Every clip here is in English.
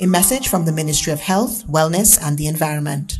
A message from the Ministry of Health, Wellness and the Environment.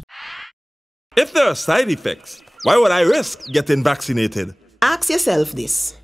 If there are side effects, why would I risk getting vaccinated? Ask yourself this.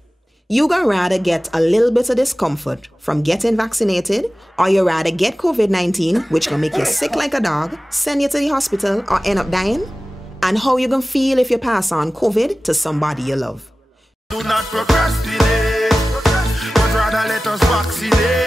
You gonna rather get a little bit of discomfort from getting vaccinated, or you rather get COVID 19, which can make you sick like a dog, send you to the hospital, or end up dying? And how you gonna feel if you pass on COVID to somebody you love? Do not procrastinate, but rather let us vaccinate.